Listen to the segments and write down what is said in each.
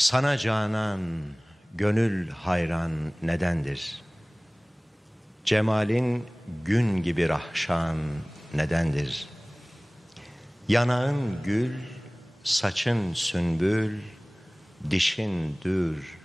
Sana canan, gönül hayran nedendir? Cemalin gün gibi rahşan nedendir? Yanağın gül, saçın sünbül, dişin dür.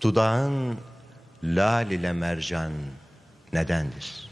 Dudağın lal ile mercan nedendir?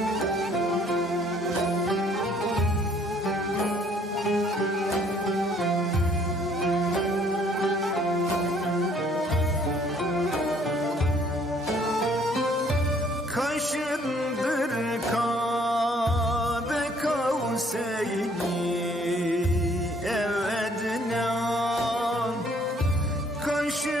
Nation.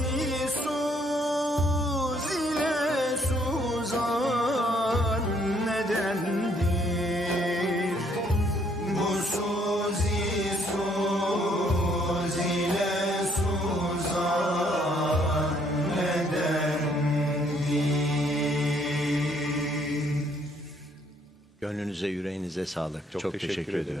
Yüreğinize sağlık. Çok, Çok teşekkür, teşekkür ediyorum.